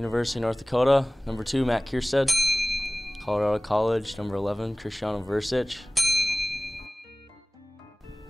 University of North Dakota. Number two, Matt Kierstead. Colorado College. Number 11, Cristiano Versich.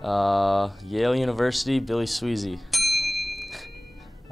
Uh, Yale University, Billy Sweezy.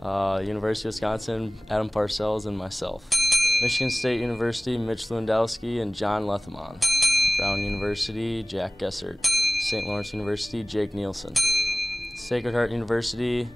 Uh, University of Wisconsin, Adam Parsells, and myself. Michigan State University, Mitch Lewandowski and John Lethemon. Brown University, Jack Gessert. St. Lawrence University, Jake Nielsen. Sacred Heart University,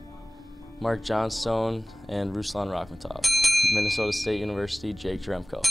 Mark Johnstone and Ruslan Rakhmatov. Minnesota State University, Jake Dremko.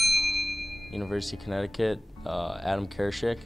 University of Connecticut, uh, Adam Kershik.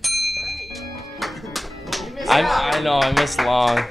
I, I know, I missed long.